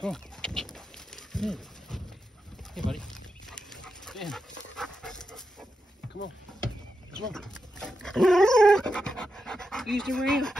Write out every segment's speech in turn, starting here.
Come on. Hey, buddy. Ben. Come on. Come on. Use the ramp.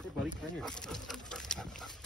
Hey, buddy. Right here.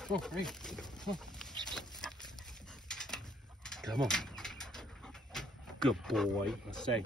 Come on, right here. Come on. Come on. Good boy. Let's stay.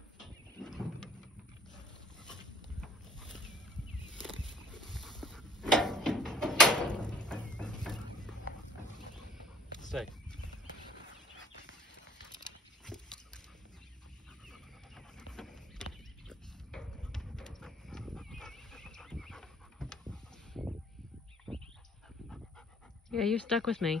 Yeah, you're stuck with me.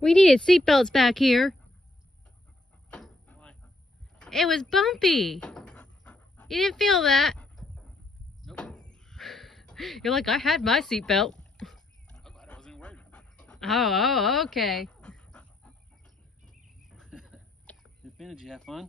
We needed seatbelts back here. It was bumpy. You didn't feel that. Nope. You're like, I had my seatbelt. I'm glad I wasn't worried. Oh, oh, okay. Ben, did you have fun?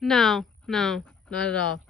No, no, not at all.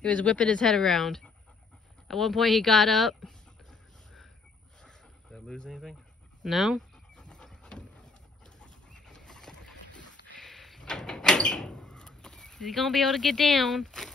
He was whipping his head around. At one point, he got up. Did I lose anything? No. Is he gonna be able to get down? Is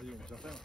he gonna jump out?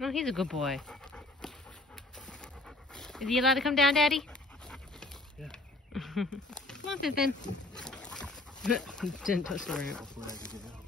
No, he's a good boy. Is he allowed to come down, Daddy? Yeah. come on, Pippin. Didn't touch the ramp. Hopefully I can get out.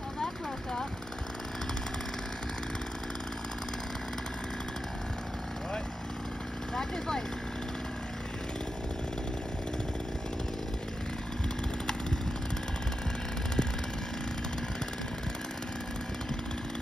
Oh, that broke up. What? That just like.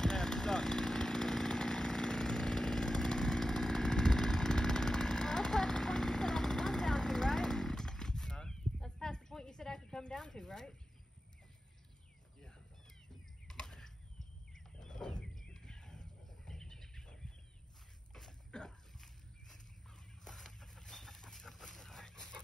Yeah, I'm stuck. Well, that's past the point you said I could come down to, right? Huh? That's past the point you said I could come down to, right? Yeah.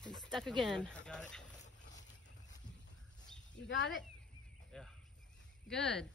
It's stuck again. I got it. You got it? Yeah. Good.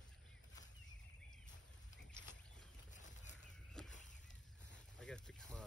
I gotta fix my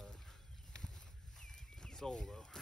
sole though.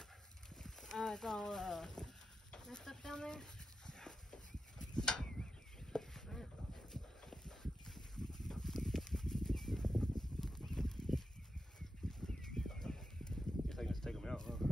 Oh, it's all uh, messed up down there? Guess I can just take them out, huh?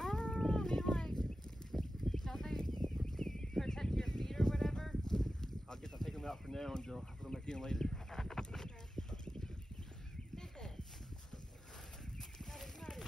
Oh, I mean, like, don't they protect your feet or whatever? I guess I'll take them out for now and I'll put them back in later. That is nutty.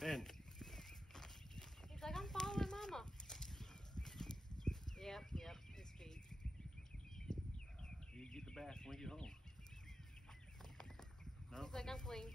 Ben, He's like, I'm following mama. Yep, yep, his feet. you get the bath when we get home. No? He's like, I'm clean.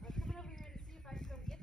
I was coming over here to see if I could come get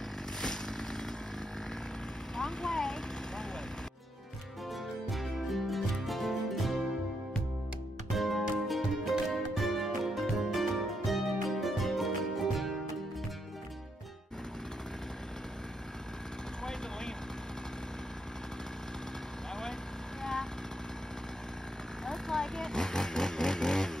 like it.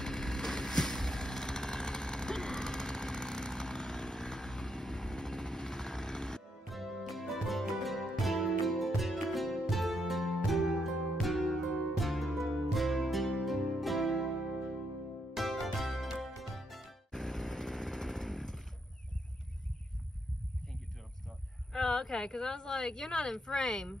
Okay, because I was like, you're not in frame.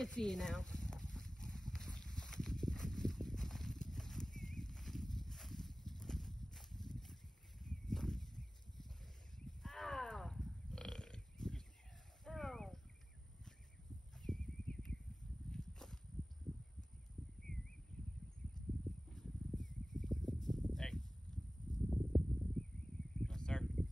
can see you now.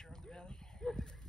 pressure on the belly.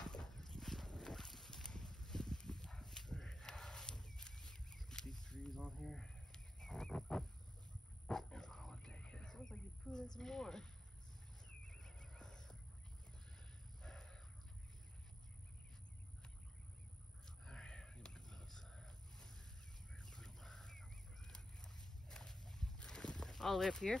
all the way up here.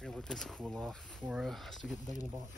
We're gonna let this cool off for us to get back in the box.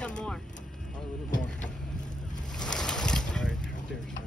Some more? A little more. Alright, right there, son.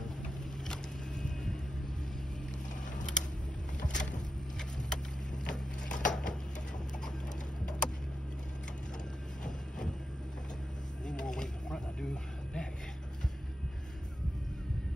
Need more weight in the front than I do back.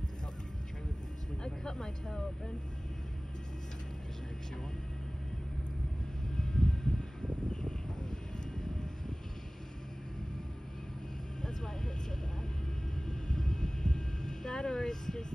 To help keep the trailer from swinging I back. cut my toe open. Just your shoe on. That's why it hurt so bad. That or it's just,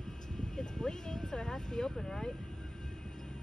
it's bleeding, so it has to be open, right?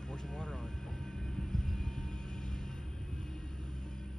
Pour some water on it.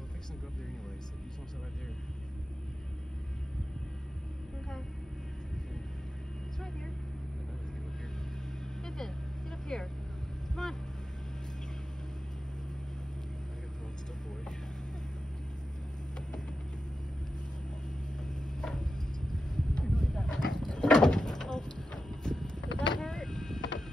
We're fixing to go up there anyway, so you just want to sit right there. Okay. It's right here. And then let's get up here.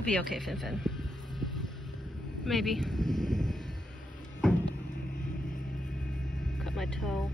We'll be okay, Fin Fin. Maybe. Cut my toe.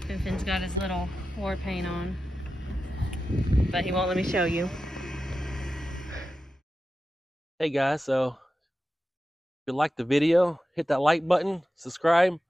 Finfin's got his little war paint on. But he won't let me show you. Hey guys, so you like the video, hit that like button, subscribe,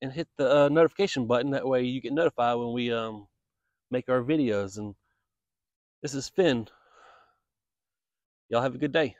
and hit the uh, notification button. That way you get notified when we um, make our videos. And this is Finn. Y'all have a good day.